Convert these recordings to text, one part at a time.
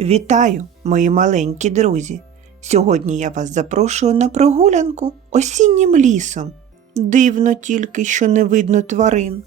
Вітаю, мої маленькі друзі! Сьогодні я вас запрошую на прогулянку осіннім лісом. Дивно тільки, що не видно тварин.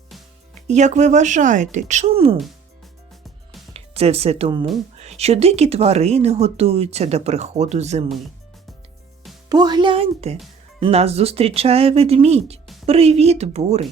Як ви вважаєте, чому? Це все тому, що дикі тварини готуються до приходу зими. Погляньте, нас зустрічає ведмідь. Привіт, бурий!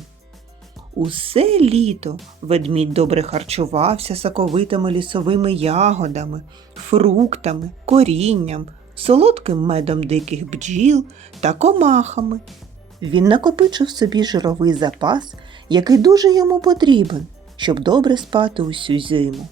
Усе літо ведмідь добре харчувався соковитими лісовими ягодами, фруктами, корінням, солодким медом диких бджіл та комахами. Він накопичив собі жировий запас, який дуже йому потрібен, щоб добре спати усю зиму.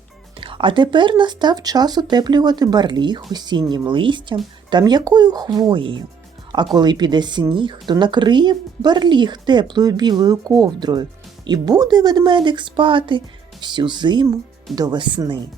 А тепер настав час утеплювати барліг осіннім листям та м'якою хвоєю. А коли піде сніг, то накриє барліг теплою білою ковдрою і буде ведмедик спати всю зиму до весни.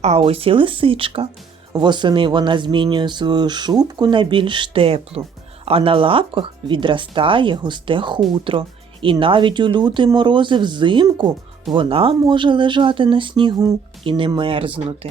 А ось і лисичка. Восени вона змінює свою шубку на більш теплу, а на лапках відростає густе хутро, і навіть у лютий морози взимку вона може лежати на снігу і не мерзнути.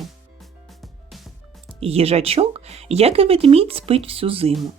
Їжачок, як і ведмідь, спить всю зиму.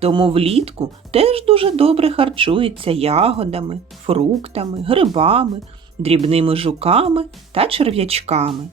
Тому влітку теж дуже добре харчується ягодами, фруктами, грибами, дрібними жуками та черв'ячками.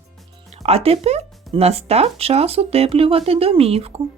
А тепер настав час утеплювати домівку.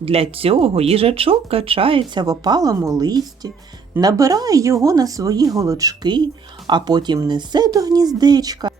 Для цього їжачок качається в опалому листі, набирає його на свої голочки, а потім несе до гніздечка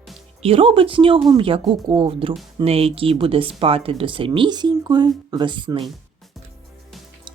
і робить з нього м'яку ковдру, на якій буде спати до самісінької весни.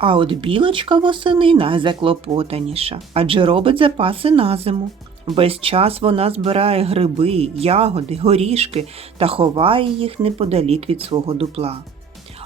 А от білочка восени найзаклопотаніша, адже робить запаси на зиму. Весь час вона збирає гриби, ягоди, горішки та ховає їх неподалік від свого дупла.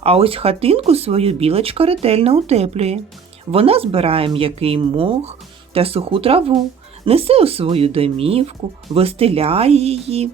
А ось хатинку свою білочка ретельно утеплює. Вона збирає м'який мох та суху траву, несе у свою домівку, вистеляє її,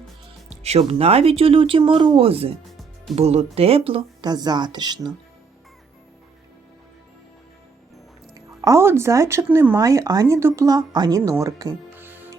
щоб навіть у люті морози було тепло та затишно. А от зайчик не має ані дупла, ані норки.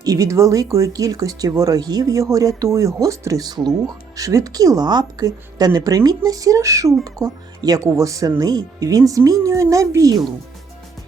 І від великої кількості ворогів його рятує гострий слух, швидкі лапки та непримітна сіра шубко, яку восени він змінює на білу,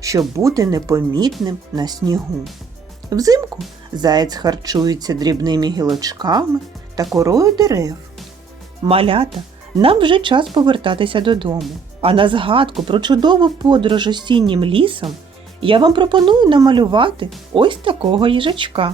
щоб бути непомітним на снігу. Взимку заєць харчується дрібними гілочками та корою дерев. Малята, нам вже час повертатися додому. А на згадку про чудову подорож осіннім лісом я вам пропоную намалювати ось такого їжачка.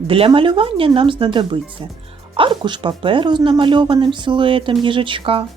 Для малювання нам знадобиться аркуш паперу з намальованим силуетом їжачка,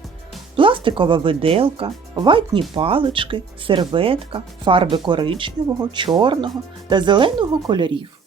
пластикова виделка, ватні палички, серветка, фарби коричневого, чорного та зеленого кольорів.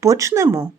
Почнемо.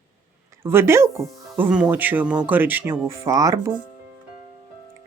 Виделку вмочуємо у коричневу фарбу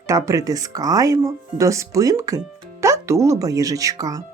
та притискаємо до спинки та тулуба їжачка.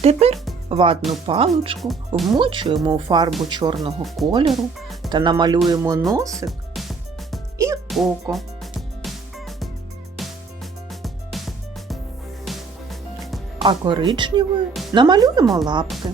Тепер ватну паличку вмочуємо у фарбу чорного кольору та намалюємо носик і око. А коричневою намалюємо лапки.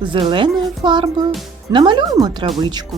Зеленою фарбою намалюємо травичку.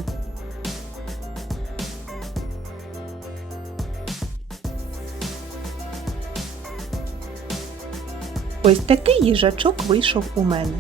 Ось такий їжачок вийшов у мене.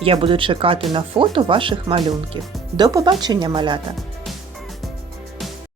Я буду чекати на фото ваших малюнків. До побачення, малята!